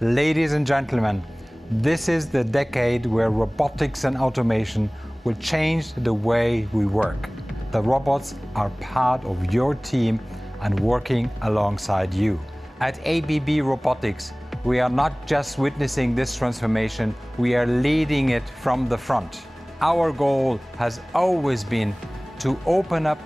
Ladies and gentlemen, this is the decade where robotics and automation will change the way we work. The robots are part of your team and working alongside you. At ABB Robotics, we are not just witnessing this transformation, we are leading it from the front. Our goal has always been to open up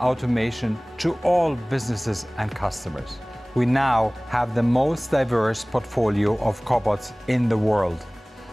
automation to all businesses and customers. We now have the most diverse portfolio of cobots in the world.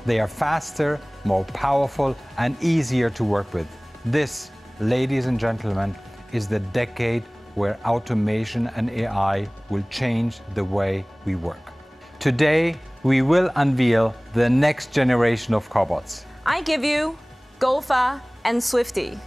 They are faster, more powerful, and easier to work with. This, ladies and gentlemen, is the decade where automation and AI will change the way we work. Today, we will unveil the next generation of cobots. I give you GOFA and SWIFTI.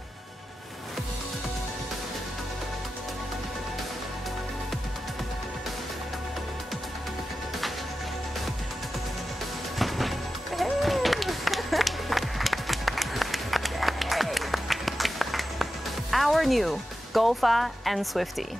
Our new GOFA and SWIFTI.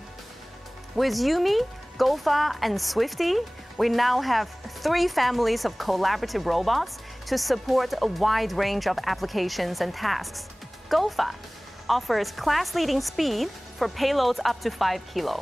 With YuMi, GOFA, and SWIFTI, we now have three families of collaborative robots to support a wide range of applications and tasks. GOFA offers class-leading speed for payloads up to 5 kilo.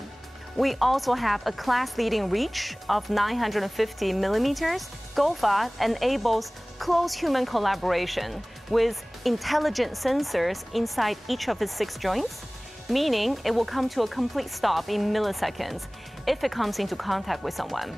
We also have a class-leading reach of 950 millimeters. GOFA enables close human collaboration with intelligent sensors inside each of its six joints, meaning it will come to a complete stop in milliseconds if it comes into contact with someone.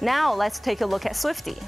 Now let's take a look at SWIFTI.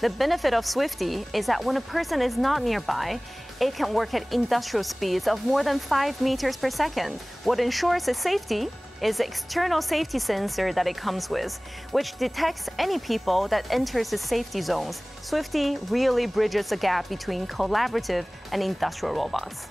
The benefit of SWIFTI is that when a person is not nearby, it can work at industrial speeds of more than 5 meters per second. What ensures its safety is the external safety sensor that it comes with, which detects any people that enters the safety zones. SWIFTI really bridges the gap between collaborative and industrial robots.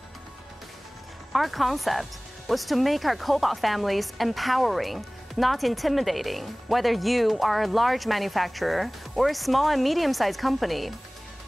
Our concept was to make our cobot families empowering, not intimidating. Whether you are a large manufacturer or a small and medium-sized company,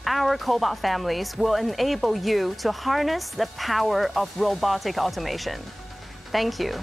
our cobot families will enable you to harness the power of robotic automation. Thank you.